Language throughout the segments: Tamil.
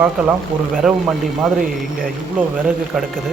பார்க்கலாம். ஒரு விரவு மண்டி மாதிரி இங்கே இவ்வளோ விறகு கிடக்குது.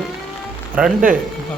ரெண்டு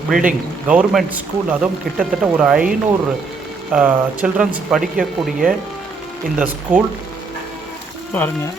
பில்டிங் கவர்மெண்ட் ஸ்கூல் அதுவும் கிட்டத்தட்ட ஒரு ஐநூறு சில்ட்ரன்ஸ் படிக்கக்கூடிய இந்த ஸ்கூல் பாருங்கள்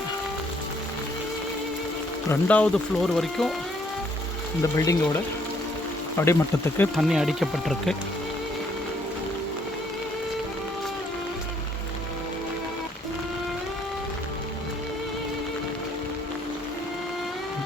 ரெண்டாவது ஃப்ளோர் வரைக்கும் இந்த பில்டிங்கோட அடிமட்டத்துக்கு தண்ணி அடிக்கப்பட்டிருக்கு.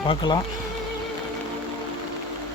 பார்க்கலாம்.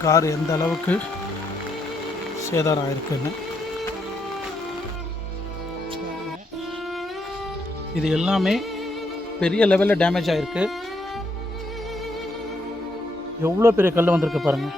கார் எந்த அளவுக்கு சேதாரம் ஆயிருக்குன்னு இது எல்லாமே பெரிய லெவலில் டேமேஜ் ஆயிருக்கு. எவ்வளோ பெரிய கல் வந்திருக்கு பாருங்கள்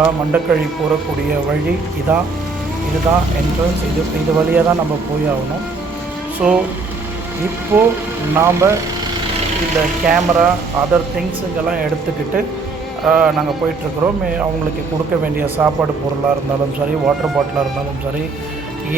சூரல் மண்டக்கழி போகக்கூடிய வழி இதான் இதுதான் என்ட்ரன்ஸ் இது இது வழியாக தான் நம்ம போய் ஆகணும். ஸோ இப்போது நாம் இந்த கேமரா அதர் திங்ஸுங்கெல்லாம் எடுத்துக்கிட்டு நாங்கள் போயிட்டுருக்குறோம். அவங்களுக்கு கொடுக்க வேண்டிய சாப்பாடு பொருளாக இருந்தாலும் சரி வாட்டர் பாட்டிலாக இருந்தாலும் சரி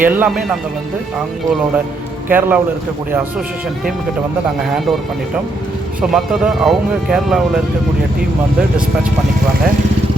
எல்லாமே நாங்கள் வந்து அவங்களோட கேரளாவில் இருக்கக்கூடிய அசோசியேஷன் டீம்கிட்ட வந்து நாங்கள் ஹேண்ட் ஓவர் பண்ணிட்டோம். ஸோ மற்றதை அவங்க கேரளாவில் இருக்கக்கூடிய டீம் வந்து டிஸ்பேச் பண்ணிக்குவாங்க.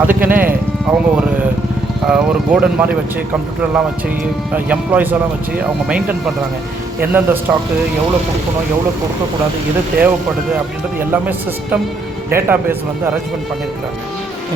அதுக்குன்னே அவங்க ஒரு ஒரு கோடன் மாதிரி வச்சு கம்ப்யூட்டர்லாம் வச்சு எம்ப்ளாயீஸ் எல்லாம் வச்சு அவங்க மெயின்டைன் பண்ணுறாங்க எந்தெந்த ஸ்டாக்கு எவ்வளோ கொடுக்கணும் எவ்வளோ கொடுக்கக்கூடாது எது தேவைப்படுது அப்படின்றது எல்லாமே சிஸ்டம் டேட்டா பேஸ் வந்து அரேஞ்ச்மெண்ட் பண்ணியிருக்கிறாங்க.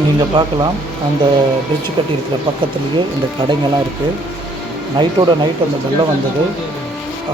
நீங்கள் பார்க்கலாம். அந்த பிரிட்ஜ் கட்டி இருக்கிற பக்கத்துலேயே இந்த கடைங்கெல்லாம் இருக்குது நைட்டோட நைட் அந்த வெள்ளம் வந்தது.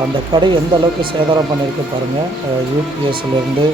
அந்த கடை எந்த அளவுக்கு சேதாரம் பண்ணியிருக்கு பாருங்கள் யூபிஎஸ்லேருந்து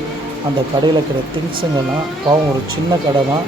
அந்த கடையில் இருக்கிற திங்ஸுங்கெல்லாம் பாவம் ஒரு சின்ன கடை தான்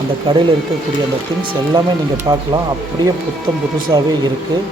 அந்த கடையில் இருக்கக்கூடிய அந்த திங்ஸ் எல்லாமே நீங்கள் பார்க்கலாம். அப்படியே புத்தம் புதுசாகவே இருக்குது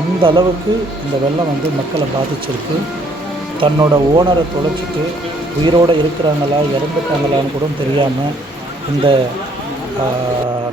அந்த அளவுக்கு இந்த வெள்ளம் வந்து மக்களை பாதிச்சிருக்கு. தன்னோட ஓனரை தொலைச்சிட்டு உயிரோடு இருக்கிறாங்களா இறந்துட்டாங்களான்னு கூட தெரியாமல் இந்த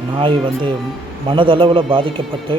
நாய் வந்து மனதளவில் பாதிக்கப்பட்டு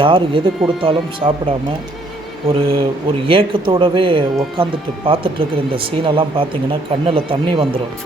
யார் எது கொடுத்தாலும் சாப்பிடாம ஒரு ஒரு ஏக்கத்தோடவே உக்காந்துட்டு பார்த்துட்ருக்குற இந்த சீனெல்லாம் பார்த்தீங்கன்னா கண்ணில் தண்ணி வந்துடும்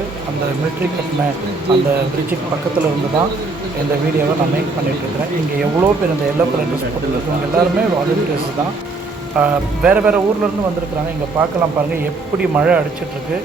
இருக்குது அந்த மிலிட்ரி கட்டின அந்த பிரிட்ஜுக்கு பக்கத்தில் இருந்து தான் இந்த வீடியோவை நான் மேக் பண்ணிட்டு இருக்கிறேன். இங்கே எவ்வளோ பேர் இந்த எல்லோ கலர் ட்ரெஸ் போட்டுருக்கவங்க எல்லாருமே வாலண்டியர்ஸ் தான். வேறு வேறு ஊர்லேருந்து வந்திருக்கிறாங்க. இங்கே பார்க்கலாம் பாருங்கள் எப்படி மழை அடிச்சிட்ருக்கு.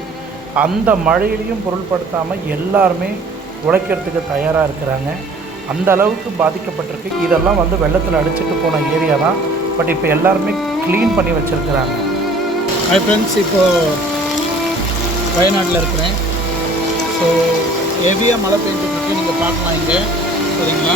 அந்த மழையிலையும் பொருள்படுத்தாமல் எல்லாருமே உழைக்கிறதுக்கு தயாராக இருக்கிறாங்க. அந்த அளவுக்கு பாதிக்கப்பட்டிருக்கு. இதெல்லாம் வந்து வெள்ளத்தில் அடிச்சிட்டு போன ஏரியா தான். பட் இப்போ எல்லாருமே க்ளீன் பண்ணி வச்சுருக்கிறாங்க. ஹாய் ஃப்ரெண்ட்ஸ் இப்போது வயநாட்டில் இருக்கிறேன். ஸோ ஹெவியாக மழை பெஞ்சிட்ருக்கு. நீங்கள் பார்க்கலாம் இங்கே. சரிங்களா?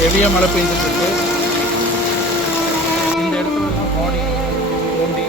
ஹெவியாக மழை பெஞ்சிட்ருக்கு. இந்த இடத்துலலாம் பாடி தோண்டி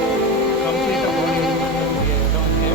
கம்ப்ளீட்டாக பாடி இடம் இங்கே.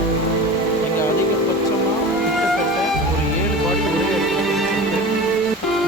அதிகபட்சமாக கிட்டத்தட்ட ஒரு ஏழு பாடி ஒரே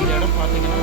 இந்த இடம் பார்த்தீங்கன்னா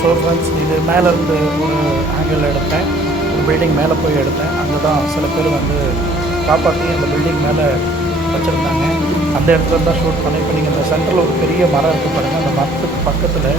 ஸோ ஃப்ரெண்ட்ஸ் இது மேலேருந்து ஒரு ஆங்கிள் எடுத்தேன். ஒரு பில்டிங் மேலே போய் எடுத்தேன். அங்கே தான் சில பேர் வந்து காப்பாற்றி அந்த பில்டிங் மேலே வச்சுருந்தாங்க. அந்த இடத்துல தான் ஷூட் பண்ணி. இப்போ நீங்கள் இந்த சென்டரில் ஒரு பெரிய மரம் இருக்குது பாருங்கள் அந்த மரத்துக்கு பக்கத்தில்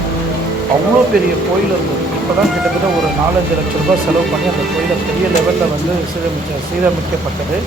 அவ்வளோ பெரிய கோயில் இருந்தது. இப்போ தான் கிட்டத்தட்ட ஒரு நாலஞ்சு லட்ச ரூபாய் செலவு பண்ணி அந்த கோயிலை பெரிய லெவலில் வந்து சீரமைச்ச சீரமைக்கப்பட்டது.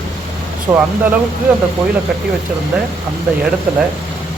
ஸோ அந்த அளவுக்கு அந்த கோயிலை கட்டி வச்சுருந்த அந்த இடத்துல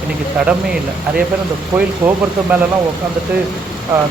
இன்றைக்கி தடமே இல்லை. நிறைய பேர் அந்த கோயில் கோபுரத்து மேலெலாம் உட்காந்துட்டு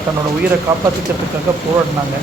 தன்னோட உயிரை காப்பாற்றிக்கிறதுக்காக போராடினாங்க.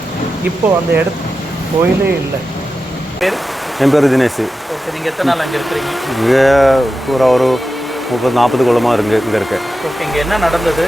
இப்போது அந்த இடத்து கோயிலே இல்லை. பேர் என் பேர் தினேஷ். ஓகே நீங்கள் எத்தனை நாள் அங்கே இருக்கிறீங்க? இங்கே பூரா ஒரு முப்பது நாற்பது குளமாக இருக்கு இங்கே ஓகே இங்கே என்ன நடந்தது?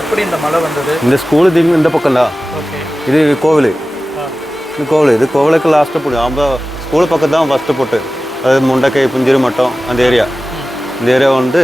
எப்படி இந்த மழை வந்தது? இந்த ஸ்கூல் இது இந்த பக்கம் தான் ஓகே இது கோவில். இது கோவில். இது கோவிலுக்கு லாஸ்ட்டு போடு நம்ம ஸ்கூல் பக்கம் தான் ஃபஸ்ட்டு போட்டு. அது முண்டக்கை புஞ்சிரி மட்டம் அந்த ஏரியா இந்த ஏரியா வந்து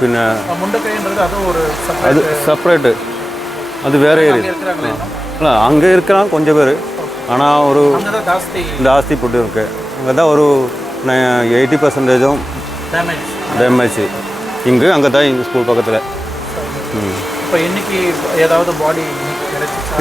பின்ன முண்டக்கைன்றது ஒரு அது செப்பரேட் செப்பரேட்டு அது வேற ஏரியா. இல்லை அங்கே இருக்கிறான் கொஞ்சம் பேர். ஆனால் ஒரு ஜாஸ்தி. போட்டு இருக்கு. அங்கே தான் ஒரு எயிட்டி பர்சன்டேஜும் டேமேஜ் இங்கே அங்கே தான் எங்கள் ஸ்கூல் பக்கத்தில். ம் இப்போ இன்னைக்கு ஏதாவது பாடி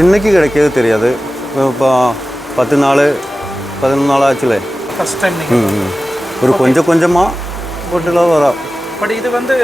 இன்னைக்கு கிடைக்கிறது தெரியாது. இப்போ பத்து நாள் பதினொன்று நாள் ஆச்சுல. ஃபர்ஸ்ட் டைம் ம். ஒரு கொஞ்சம் கொஞ்சமாக போட்டுலாம் வரோம் பட் இது வந்து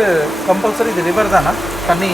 கம்பல்சரி இது ரிவர் தானா? தண்ணி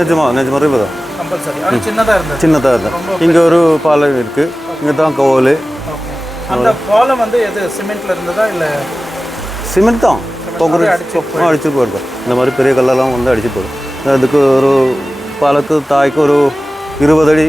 நிஜமா நிஜமா ரிவர் தான். கம்பல்சரி சின்னதாக இருந்தது. சின்னதாக தான் இங்கே ஒரு பாலம் இருக்குது இங்கே தான் கோவில். அந்த பாலம் வந்து எது சிமெண்ட்ல இருந்ததா இல்லை? சிமெண்ட் தான். அப்படியே அடிச்சு போயிருக்கோம் இந்த மாதிரி பெரிய கல்லெல்லாம் வந்து அடிச்சு போயிடும் அதுக்கு ஒரு பாலத்து தாய்க்கு ஒரு இருபது அடி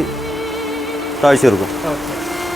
தாழ்ச்சி இருக்கும்.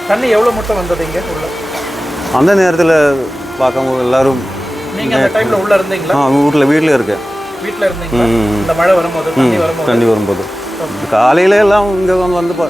தண்ணி எவ்வளோ மட்டும் வந்தது இங்கே? உள்ள. அந்த நேரத்தில் பார்க்கும்போது எல்லாரும் நீங்கள் அந்த டைமில் உள்ள இருந்தீங்களா? ஆ வீட்டில் வீட்டில் இருக்கேன். வீட்டில். இந்த மழை வரும்போது தண்ணி வரும்போது. காலையில எல்லாம் இங்கே வந்து பா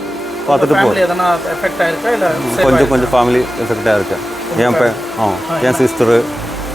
பார்த்துட்டு போ ஃபேமிலி எதனா எஃபெக்ட் ஆயிருக்கா இல்லை கொஞ்சம் கொஞ்சம் ஃபேமிலி எஃபெக்டாக இருக்கேன் என் பே ஆ என் சிஸ்டரு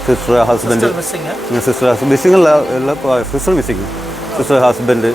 சிஸ்டர் ஹஸ்பண்டு மிஸ்ஸிங்க என் சிஸ்டர் மிஸ்ஸிங் இல்லை இல்லை சிஸ்டர் மிஸ்ஸிங் சிஸ்டர் ഹസ്ബൻഡ്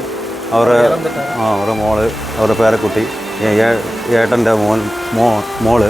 അവരെ ഇറന്നിട്ടാണ്. ആ അവരുടെ മോള് അവരുടെ പേരക്കുട്ടി ഏ- ഏ- ഏട്ടൻ്റെ മോൻ മോ മോള്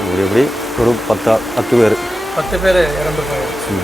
ഇവിടെ ഇവിടെ ഒരു പത്ത് പത്ത് പേര് பத்து பேர் இறந்து போயாச்சு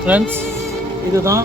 ஃப்ரெண்ட்ஸ் இதுதான்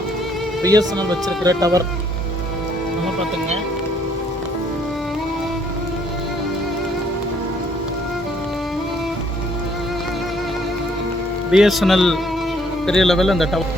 பிஎஸ்என்எல் வச்சிருக்கிற டவர் நம்ம பார்த்துங்க பிஎஸ்என்எல் பெரிய லெவலில் அந்த டவர்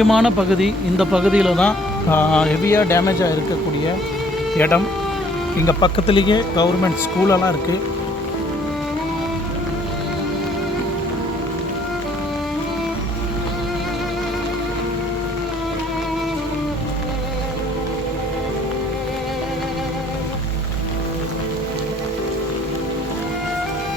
முக்கியமான பகுதி இந்த பகுதியில் தான் ஹெவியாக டேமேஜாக இருக்கக்கூடிய இடம். இங்கே பக்கத்துலேயே கவர்மெண்ட் ஸ்கூலெல்லாம் இருக்குது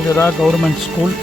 இதுதான் கவர்மெண்ட் ஸ்கூல்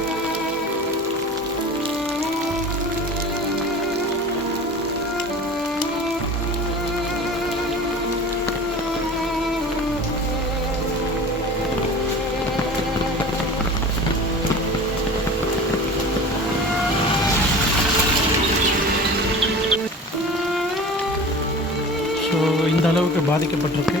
இந்த அளவுக்கு பாதிக்கப்பட்டிருக்கு.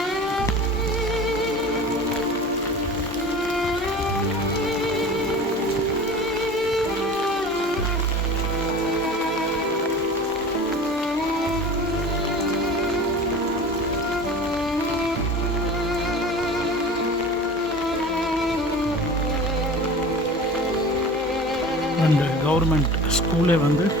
கவர்மெண்ட் ஸ்கூலே வந்து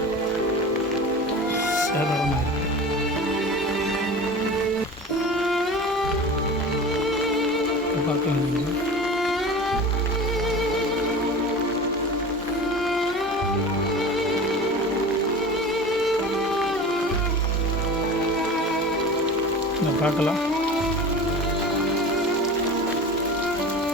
இங்க பார்க்கலாம்.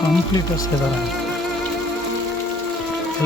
கம்ப்ளீட்டாக சேதாரம்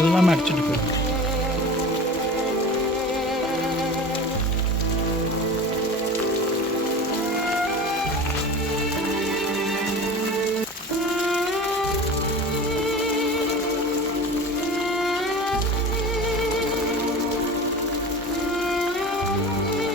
எல்லாமே அடிச்சுட்டு போயிருக்கு.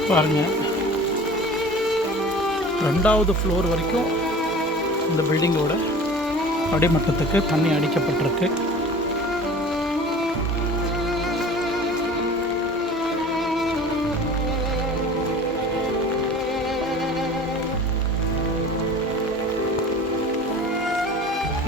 பாருங்க. ரெண்டாவது ஃப்ளோர் வரைக்கும் இந்த பில்டிங்கோட அடிமட்டத்துக்கு தண்ணி அடிக்கப்பட்டிருக்கு.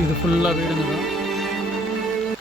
இது ஃபுல்லாக வீடுங்க தான்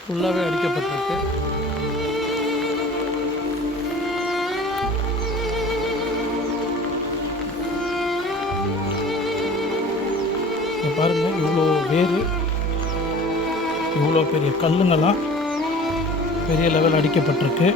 ஃபுல்லாகவே அடிக்கப்பட்டிருக்கு. இங்க பாருங்க இவ்வளோ வேர் இவ்வளோ பெரிய கல்லுங்கெல்லாம் பெரிய லெவல் அடிக்கப்பட்டிருக்கு.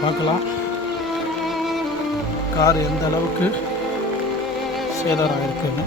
பார்க்கலாம். கார் எந்த அளவுக்கு சேதாரம் இருக்குன்னு.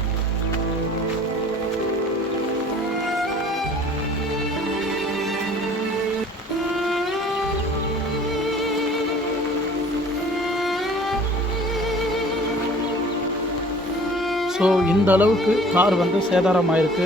ஸோ இந்த அளவுக்கு கார் வந்து சேதாரம் ஆயிருக்கு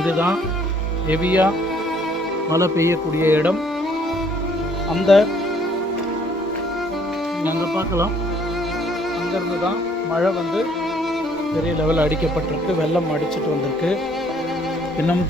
இதுதான் ஹெவியாக மழை பெய்யக்கூடிய இடம். அந்த அங்கே பார்க்கலாம். அங்கேருந்து தான் மழை வந்து பெரிய லெவலில் அடிக்கப்பட்டிருக்கு. வெள்ளம் அடிச்சிட்டு வந்திருக்கு. இன்னும்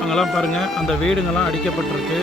அங்கெல்லாம் பாருங்கள் அந்த வீடுங்கெல்லாம் அடிக்கப்பட்டிருக்கு.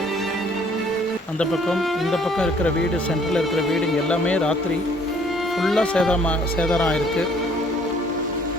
அந்த பக்கம் இந்த பக்கம் இருக்கிற வீடு சென்டரில் இருக்கிற வீடுங்க எல்லாமே ராத்திரி ஃபுல்லாக சேதமாக சேதாரம் ஆயிருக்கு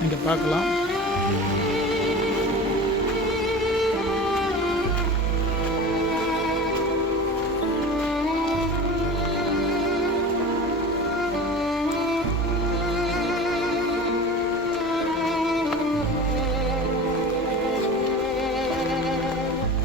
நீங்கள் பார்க்கலாம்.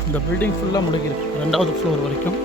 இந்த பில்டிங் ஃபுல்லாக முடங்கியிருக்கு. ரெண்டாவது ஃப்ளோர் வரைக்கும்.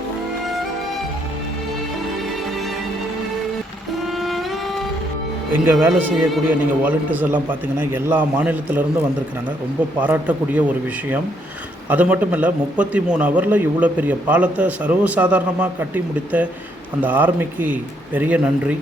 இங்கே வேலை செய்யக்கூடிய நீங்கள் வாலண்டியர்ஸ் எல்லாம் பார்த்தீங்கன்னா எல்லா மாநிலத்திலேருந்து வந்திருக்கிறாங்க. ரொம்ப பாராட்டக்கூடிய ஒரு விஷயம். அது மட்டும் இல்லை முப்பத்தி மூணு ஹவரில் இவ்வளோ பெரிய பாலத்தை சர்வசாதாரணமாக கட்டி முடித்த அந்த ஆர்மிக்கு பெரிய நன்றி.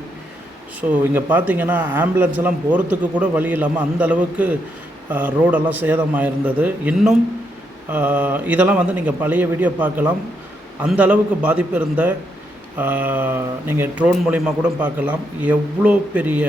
ஸோ இங்கே பார்த்தீங்கன்னா ஆம்புலன்ஸ் எல்லாம் போகிறதுக்கு கூட வழி இல்லாமல் அந்த அளவுக்கு ரோடெல்லாம் சேதமாக இருந்தது. இன்னும் இதெல்லாம் வந்து நீங்கள் பழைய வீடியோ பார்க்கலாம். அந்த அளவுக்கு பாதிப்பு இருந்த நீங்கள் ட்ரோன் மூலிமா கூட பார்க்கலாம். எவ்வளோ பெரிய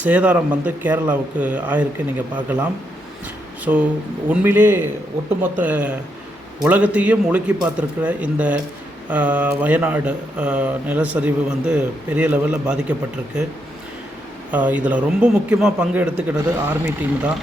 சேதாரம் வந்து கேரளாவுக்கு ஆயிருக்கு நீங்கள் பார்க்கலாம். ஸோ உண்மையிலே ஒட்டுமொத்த உலகத்தையும் முழுக்கி பார்த்துருக்கிற இந்த வயநாடு நிலச்சரிவு வந்து பெரிய லெவலில் பாதிக்கப்பட்டிருக்கு. இதில் ரொம்ப முக்கியமாக பங்கு எடுத்துக்கிட்டது ஆர்மி டீம் தான்.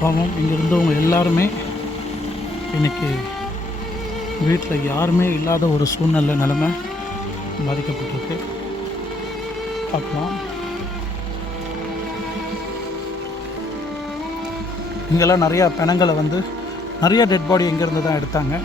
பாவம் இங்கே இருந்தவங்க எல்லாருமே இன்றைக்கி வீட்டில் யாருமே இல்லாத ஒரு சூழ்நிலை நிலைமை பாதிக்கப்பட்டிருக்கு. பார்க்கலாம். இங்கெல்லாம் நிறையா பிணங்களை வந்து நிறைய டெட் பாடி எங்கேருந்து தான் எடுத்தாங்க.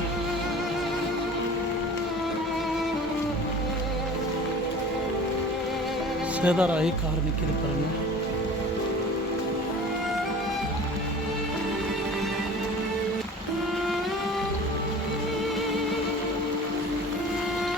சேதாராயி ஆகி கார் நிற்கிது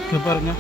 இங்க பாருங்க.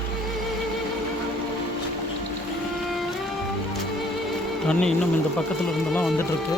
தண்ணி இன்னும் இந்த பக்கத்துல இருந்தெல்லாம் வந்துட்டு இருக்கு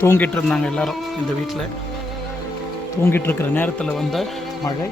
தூங்கிட்டு இருந்தாங்க எல்லாரும் இந்த வீட்டில் தூங்கிட்டு இருக்கிற நேரத்தில் வந்த மழை.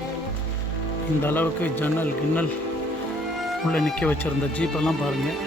இந்த அளவுக்கு ஜன்னல் கிண்ணல் உள்ளே நிற்க வச்சுருந்த ஜீப்பெல்லாம் பாருங்கள்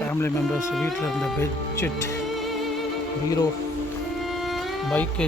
ஃபேமிலி மெம்பர்ஸ் வீட்டில் இருந்த பெட்ஷீட் ஹீரோ பைக்கு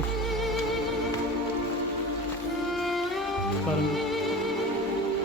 பாருங்க.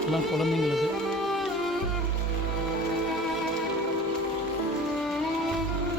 எல்லாம் குழந்தைங்களுக்கு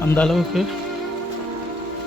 அந்த அளவுக்கு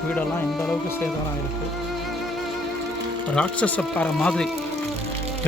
வீடெல்லாம் இந்த அளவுக்கு சேதாரம் இருக்கு. ராட்சச பாறை மாதிரி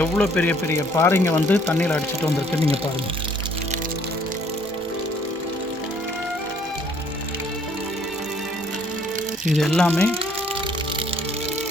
எவ்வளோ பெரிய பெரிய பாறைங்க வந்து தண்ணியில் அடிச்சுட்டு வந்திருக்குன்னு நீங்கள் பாருங்கள் இது எல்லாமே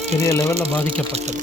பெரிய லெவலில் பாதிக்கப்பட்டது.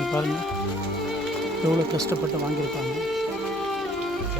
இது எவ்வளோ கஷ்டப்பட்டு வாங்கியிருக்காங்க.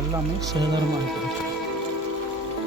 எல்லாமே சேதாரமாக இருக்குது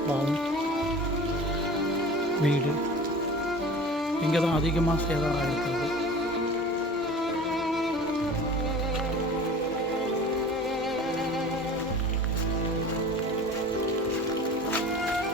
பாவம் வீடு. இங்கே தான் அதிகமாக சேதாரம் இருக்கிறது.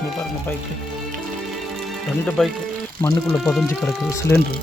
இங்கே பாருங்கள் பைக்கு ரெண்டு பைக்கு மண்ணுக்குள்ளே புதஞ்சி கிடக்குது சிலிண்டரு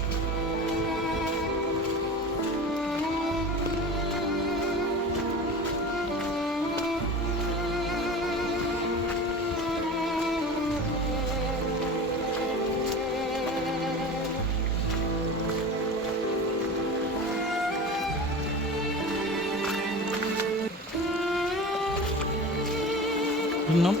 இன்னும்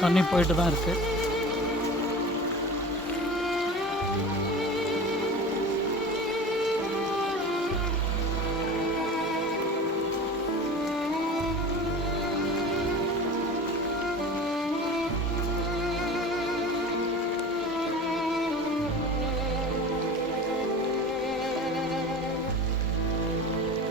தண்ணி போயிட்டு தான் இருக்குது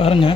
பாருங்க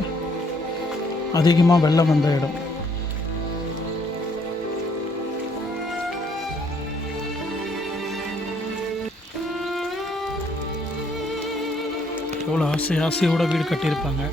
அதிகமாக வெள்ளம் வந்த இடம். எவ்வளோ ஆசை ஆசையோட வீடு கட்டியிருப்பாங்க.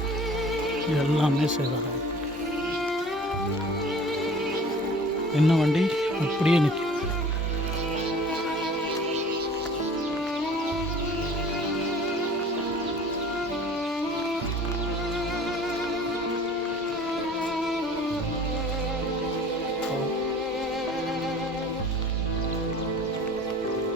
எல்லாமே செய்வாங்க என்ன வண்டி? அப்படியே நிற்கும்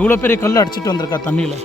இவ்வளோ பெரிய கல் அடிச்சிட்டு வந்திருக்கா தண்ணியில்?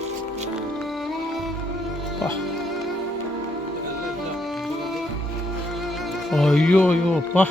ஐயோ ஐயோ அப்பா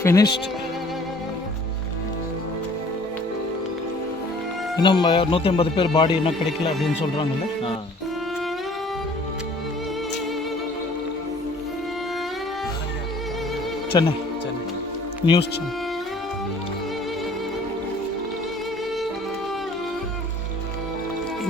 ஃபினிஷ்ட் இன்னும் நூற்றி ஐம்பது பேர் பாடி இன்னும் கிடைக்கல அப்படின்னு சொல்கிறாங்கல்ல சென்னை. நியூஸ் சென்னை.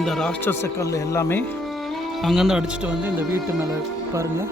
இந்த ராஷ்டிரச கல் எல்லாமே அங்கேருந்து அடிச்சுட்டு வந்து இந்த வீட்டு மேலே பாருங்கள்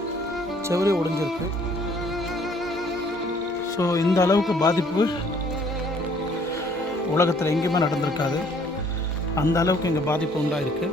செவரே உடைஞ்சிருக்கு. ஸோ இந்த அளவுக்கு பாதிப்பு உலகத்தில் எங்கேயுமே நடந்திருக்காது. அந்த அளவுக்கு இங்கே பாதிப்பு உண்டாயிருக்கு.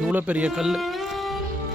இவ்வளோ பெரிய கல்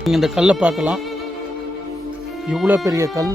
நீங்கள் இந்த கல்லை பார்க்கலாம். இவ்வளோ பெரிய கல்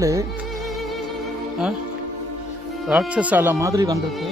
ராட்சசாலை மாதிரி வந்திருக்கு.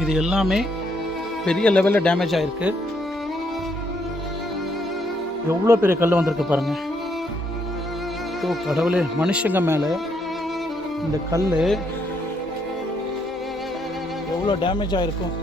இது எல்லாமே பெரிய லெவலில் டேமேஜ் ஆகிருக்கு எவ்வளோ பெரிய கல் வந்திருக்கு பாருங்கள் ஓ கடவுளே மனுஷங்க மேலே இந்த கல் எவ்வளோ டேமேஜ் ஆகிருக்கும்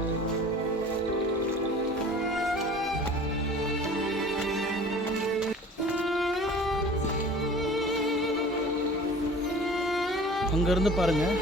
அங்கேருந்து பாருங்கள்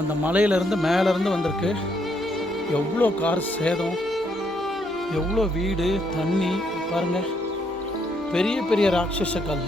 அந்த மலையிலேருந்து மேலேருந்து வந்திருக்கு. எவ்வளோ கார் சேதம் எவ்வளோ வீடு தண்ணி பாருங்கள் பெரிய பெரிய ராட்சச கல்.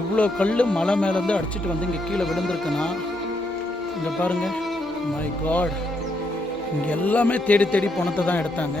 இவ்வளோ கல் மலை மேலேருந்து அடிச்சிட்டு வந்து இங்கே கீழே விழுந்திருக்குன்னா இங்கே பாருங்கள் மை காட் இங்கே எல்லாமே தேடி தேடி பணத்தை தான் எடுத்தாங்க.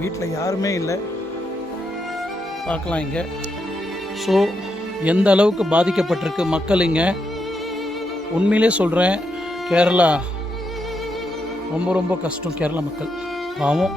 வீட்டில் யாருமே இல்லை. பார்க்கலாம் இங்கே. ஸோ எந்த அளவுக்கு பாதிக்கப்பட்டிருக்கு மக்கள் இங்கே? உண்மையிலே சொல்கிறேன் கேரளா ரொம்ப ரொம்ப கஷ்டம் கேரளா மக்கள். பாவம்.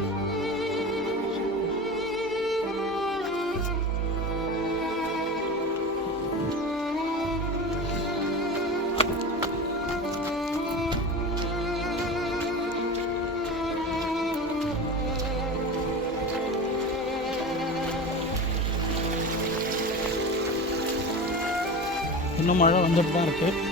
இன்னும் மழை வந்துட்டு தான் இருக்குது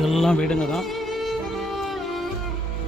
இதெல்லாம் வீடுங்க தான்.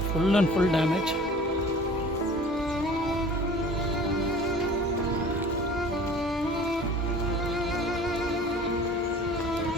ஃபுல் அண்ட் ஃபுல் டேமேஜ்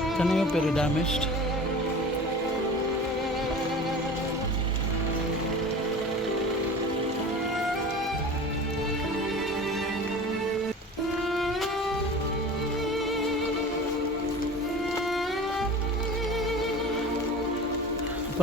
எத்தனையோ பேர் டேமேஜ்ட்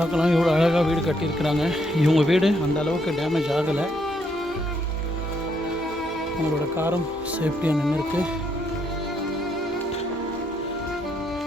பார்க்கலாம். எவ்வளோ அழகாக வீடு கட்டியிருக்கிறாங்க. இவங்க வீடு அந்த அளவுக்கு டேமேஜ் ஆகலை. அவங்களோட காரம் சேஃப்டியாக நின்றுருக்கு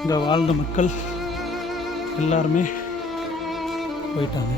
இங்கே வாழ்ந்த மக்கள் எல்லாருமே போயிட்டாங்க.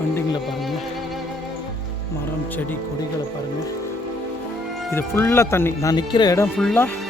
வண்டிங்களை பாருங்கள் மரம் செடி கொடிகளை பாருங்கள் இது ஃபுல்லாக தண்ணி. நான் நிற்கிற இடம் ஃபுல்லாக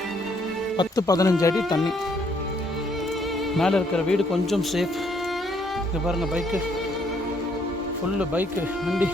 பத்து பதினஞ்சு அடி தண்ணி. மேலே இருக்கிற வீடு கொஞ்சம் சேஃப் இங்கே பாருங்கள் பைக்கு ஃபுல்லு பைக்கு வண்டி.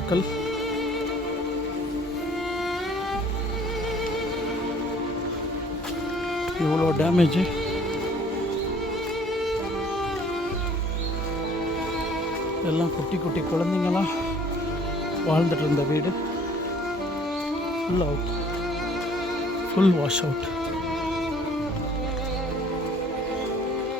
மக்கள் இவ்வளோ டேமேஜ் எல்லாம் குட்டி குட்டி குழந்தைங்களாம் வாழ்ந்துட்டு இருந்த வீடு. Full out full wash out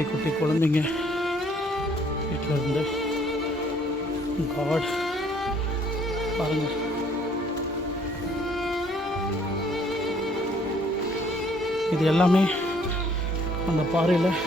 குட்டி குட்டி குழந்தைங்க வீட்டில் இருந்து. காட் பாருங்க. இது எல்லாமே அந்த பாறையில்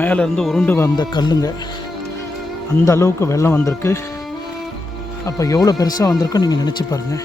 மேலேருந்து உருண்டு வந்த கல்லுங்க. அந்த அளவுக்கு வெள்ளம் வந்திருக்கு. அப்போ எவ்வளோ பெருசாக வந்திருக்கோ நீங்கள் நினச்சி பாருங்கள்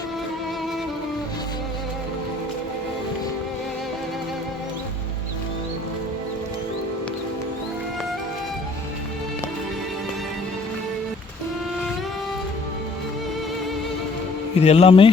இது எல்லாமே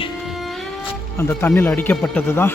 அந்த தண்ணியில் அடிக்கப்பட்டது தான்.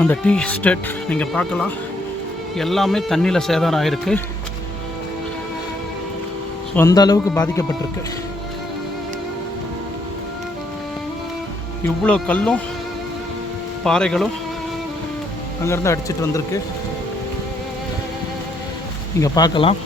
அந்த டீ ஸ்டேட் நீங்கள் பார்க்கலாம். எல்லாமே தண்ணியில் சேதாரம் ஆகிருக்கு ஸோ அந்த அளவுக்கு பாதிக்கப்பட்டிருக்கு. இவ்வளோ கல்லும் பாறைகளும் அங்கேருந்து அடிச்சிட்டு வந்திருக்கு. நீங்கள் பார்க்கலாம்.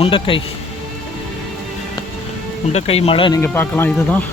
முண்டக்கை முண்டக்கை மலை நீங்கள் பார்க்கலாம் இதுதான்.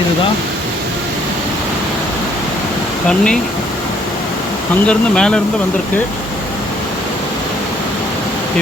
இதுதான். தண்ணி அங்கேருந்து மேலேருந்து வந்திருக்கு.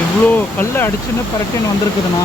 எவ்வளோ கல்லை அடிச்சுன்னு பரட்டின்னு வந்திருக்குதுன்னா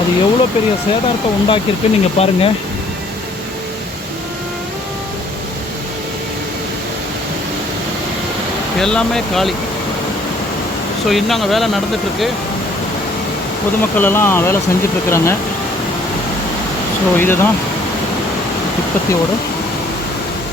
அது எவ்வளோ பெரிய சேதாரத்தை உண்டாக்கியிருக்குன்னு நீங்கள் பாருங்கள் எல்லாமே காலி. ஸோ இன்னும் அங்கே வேலை நடந்துகிட்ருக்கு. பொதுமக்கள் எல்லாம் வேலை செஞ்சிட்ருக்குறாங்க ஸோ இதுதான் இப்பத்தியோட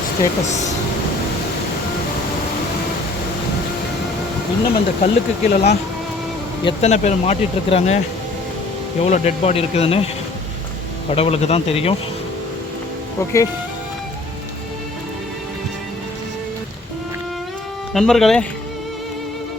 ஸ்டேட்டஸ் இன்னும் இந்த கல்லுக்கு கீழெல்லாம் எத்தனை பேர் மாட்டிகிட்ருக்குறாங்க? இருக்கிறாங்க எவ்வளோ டெட் பாடி இருக்குதுன்னு கடவுளுக்கு தான் தெரியும். ஓகே நண்பர்களே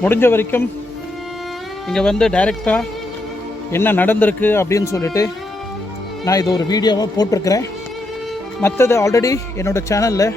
முடிஞ்ச வரைக்கும் இங்கே வந்து டைரெக்டாக என்ன நடந்திருக்கு அப்படின்னு சொல்லிட்டு நான் இது ஒரு வீடியோவாக போட்டிருக்கிறேன். மற்றது ஆல்ரெடி என்னோடய சேனலில்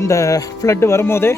இந்த ஃப்ளட்டு வரும்போதே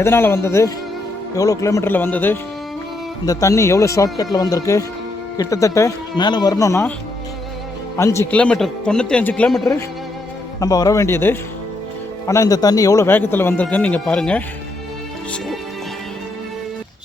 எதனால் வந்தது எவ்வளோ கிலோமீட்டரில் வந்தது இந்த தண்ணி எவ்வளோ ஷார்ட்கட்டில் வந்திருக்கு கிட்டத்தட்ட மேலே வரணும்னா அஞ்சு கிலோமீட்டர் தொண்ணூற்றி அஞ்சு கிலோமீட்டரு நம்ம வர வேண்டியது. ஆனால் இந்த தண்ணி எவ்வளோ வேகத்தில் வந்திருக்குன்னு நீங்கள் பாருங்கள் ஸோ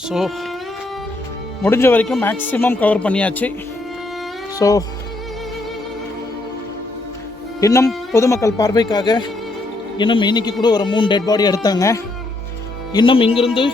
ஸோ முடிஞ்ச வரைக்கும் மேக்ஸிமம் கவர் பண்ணியாச்சு. ஸோ இன்னும் பொதுமக்கள் பார்வைக்காக இன்னும் இன்னைக்கு கூட ஒரு மூணு டெட் பாடி எடுத்தாங்க. இன்னும் இங்கிருந்து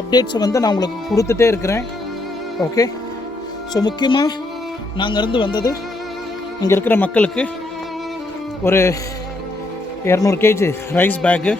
அப்டேட்ஸை வந்து நான் உங்களுக்கு கொடுத்துட்டே இருக்கிறேன். ஓகே ஸோ முக்கியமாக நாங்கள் இருந்து வந்தது இங்கே இருக்கிற மக்களுக்கு ஒரு இரநூறு கேஜி ரைஸ் பேக்கு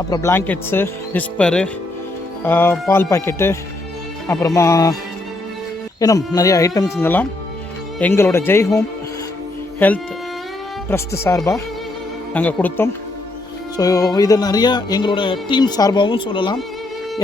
அப்புறம் பிளாங்கெட்ஸு விஸ்பரு பால் பாக்கெட்டு அப்புறமா இன்னும் நிறைய ஐட்டம்ஸுங்கெல்லாம் எங்களோட ஜெய் ஹோம் ஹெல்த் ட்ரஸ்ட் சார்பாக நாங்கள் கொடுத்தோம். ஸோ இது நிறையா எங்களோட டீம் சார்பாகவும் சொல்லலாம்.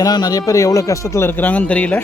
ஏன்னா நிறைய பேர் எவ்வளோ கஷ்டத்தில் இருக்கிறாங்கன்னு தெரியல.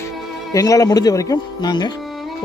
எங்களால் முடிஞ்ச வரைக்கும் நாங்கள்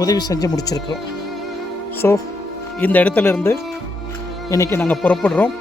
உதவி செஞ்சு முடிச்சிருக்கிறோம். ஸோ இந்த இடத்துல இருந்து இன்றைக்கி நாங்கள் புறப்படுறோம்.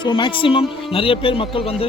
ஸோ மேக்ஸிமம் நிறைய பேர் மக்கள் வந்து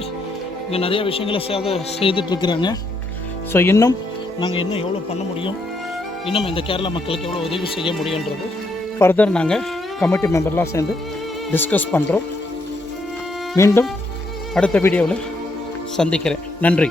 இங்கே நிறைய விஷயங்களை சேத செய்துட்ருக்குறாங்க ஸோ இன்னும் நாங்கள் இன்னும் எவ்வளோ பண்ண முடியும்? இன்னும் இந்த கேரளா மக்களுக்கு எவ்வளோ உதவி செய்ய முடியுன்றது ஃபர்தர் நாங்கள் கமிட்டி மெம்பர்லாம் சேர்ந்து டிஸ்கஸ் பண்ணுறோம் மீண்டும் அடுத்த வீடியோவில் சந்திக்கிறேன். நன்றி.